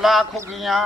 ਲੱਖ ਹੋ ਗਈਆਂ।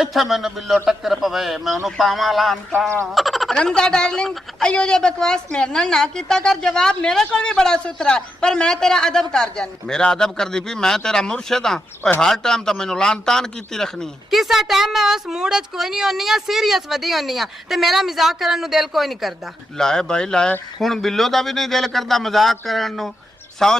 ਇੱਥੇ ਮੈਨੂੰ ਬਿੱਲੋ ਟੱਕਰ ਪਵੇ ਮੈਂ ਉਹਨੂੰ ਪਾਵਾਂ ਲਾਂਤਾ। ਰਮਜ਼ਾ ਡਾਰਲਿੰਗ ਅਯੋ ਜੇ ਬਕਵਾਸ ਮੇਰੇ ਨਾਲ ਨਾ ਕੀਤਾ ਕਰ ਜਵਾਬ ਮੇਰੇ ਕੋਲ ਵੀ ਬੜਾ ਸੁਥਰਾ ਪਰ ਮੈਂ ਤੇਰਾ ਅਦਬ ਕਰ ਜਾਨੀ ਮੇਰਾ ਅਦਬ ਕਰਦੀ ਪਈ ਮੈਂ ਤੇਰਾ ਮੁਰਸ਼ਿਦ ਹਾਂ। ਓਏ ਹਰ ਟਾਈਮ ਤਾਂ ਮੈਨੂੰ ਲਾਂਤਾਨ ਕੀਤੀ ਰੱਖਣੀ ਹੈ। ਕਿਸੇ ਟਾਈਮ ਮੈਂ ਉਸ ਮੂਡ 'ਚ ਕੋਈ ਨਹੀਂ ਹੁੰਨੀ ਆ ਸੀਰੀਅਸ ਵਧੀ ਹੁੰਨੀ ਆ ਤੇ ਮੇਰਾ ਮਜ਼ਾਕ ਕਰਨ ਨੂੰ ਦਿਲ ਕੋਈ ਨਹੀਂ ਕਰਦਾ। ਲਾਏ ਬਾਈ ਲਾਏ। ਹੁਣ ਬਿੱਲੋ ਦਾ ਵੀ ਨਹੀਂ ਦਿਲ ਕਰਦਾ ਮਜ਼ਾਕ ਕਰਨ ਨੂੰ। ਸੌ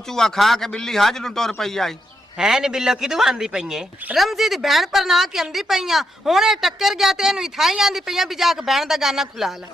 ਚੂਆ ਖਾ ਕੇ ਬਿੱਲੀ ਹਾਜ ਨੂੰ ਟੁਰ ਪਈ ਆਈ। ਹੈ ਨੀ ਬਿੱਲੋ ਕਿਦੋਂ ਆਂਦੀ ਪਈਏ? ਰਮਜ਼ੀ ਦੀ ਭੈਣ ਪਰ ਨਾ ਕੇ ਆਂਦੀ ਪਈਆਂ। ਹੁਣ ਇਹ ਟੱਕਰ ਗਿਆ ਤੇ ਇਹਨੂੰ ਇਥਾਈ ਆਂਦੀ ਪਈਆਂ ਵੀ ਜਾ ਕੇ ਭੈਣ ਦਾ ਗਾਣਾ ਖੁਲਾ ਲੈ।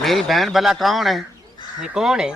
ਮੇਰੀ ਭੈਣ ਭਲਾ ਕੌਣ ਹੈ ਇਹ ਕੌਣ ਹੈ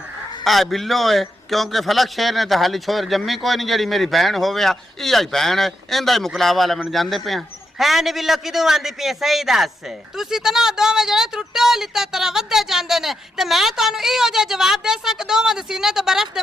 ਆ ਬਿੱਲੋ ਹੈ ਕਿਉਂਕਿ ਫਲਕ ਸ਼ੇਰ ਨੇ ਤਾਂ ਹਾਲੀ ਛੋਰ ਜੰਮੀ ਕੋਈ ਨਹੀਂ ਜਿਹੜੀ ਮੇਰੀ ਭੈਣ ਹੋਵੇ ਆ ਇਹ ਆਈ ਭੈਣ ਹੈ ਇਹਦਾ ਹੀ ਮੁਕਲਾਵਾ ਵਾਲਾ ਮੈਨੂੰ ਜਾਂਦੇ ਪਿਆ ਹੈ ਨੀ ਬਿੱਲੋ ਕਿਦੋਂ ਆਂਦੀ ਪਈਏ ਸਹੀ ਦੱਸ। ਤੁਸੀਂ ਤਾਂ ਨਾ ਦੋਵੇਂ ਟੁੱਟੇ ਹੋਏ ਲਿੱਤੇ ਤਰ੍ਹਾਂ ਵੱਧੇ ਜਾਂਦੇ ਨੇ ਤੇ ਮੈਂ ਤੁਹਾਨੂੰ ਇਹੋ ਜਿਹਾ ਜਵਾਬ ਦੇ ਸਕ ਦੋਵਾਂ ਦੇ ਸੀਨੇ ਤੇ ਬਰਫ਼ ਦੇ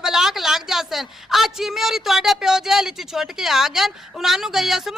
ਆ ਚੀਮੀ ਹੋਰੀ ਤੁਹਾਡੇ ਪਿਓ ਜੇਲ੍ਹ ਚ ਛੁੱਟ ਕੇ ਆ ਗਏ ਉਹਨਾਂ ਨੂੰ ਗਈ ਆ